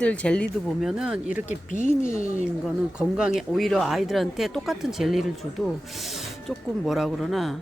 아이들 젤리도 보면은 이렇게 비닌 거는 건강에 오히려 아이들한테 똑같은 젤리를 줘도 조금 뭐라 그러나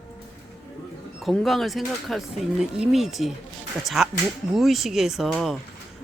건강을 생각할 수 있는 이미지, 그러니까 자, 무, 무의식에서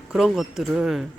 그런 것들을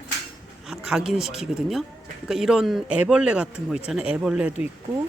하- 각인시키거든요. 그러니까 이런 애벌레 같은 거 있잖아요. 애벌레도 있고,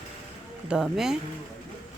그 다음에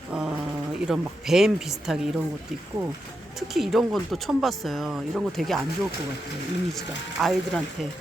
어, 이런 막 뱀 비슷하게 이런 것도 있고, 특히 이런 건 또 처음 봤어요. 이런 거 되게 안 좋을 것 같아요. 이미지가 아이들한테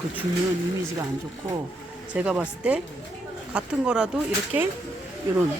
그 주는 이미지가 안 좋고, 제가 봤을 때 같은 거라도 이렇게 이런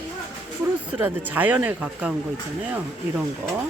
프루스라든 자연에 가까운 거 있잖아요. 이런 거,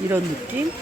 이런 느낌.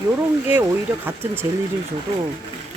요런 게 오히려 같은 젤리를 줘도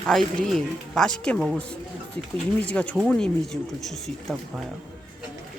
아이들이 맛있게 먹을 수 있고 이미지가 좋은 이미지를 줄 수 있다고 봐요.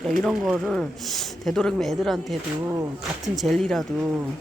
그러니까 이런 거를 되도록이면 애들한테도 같은 젤리라도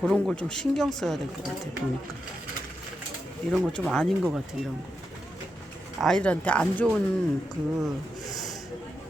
그런 걸 좀 신경 써야 될 것 같아 보니까. 이런 거 좀 아닌 것 같아 이런 거. 아이들한테 안 좋은 그,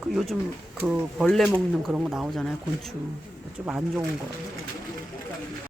그 요즘 그 벌레 먹는 그런 거 나오잖아요 곤충. 좀 안 좋은 거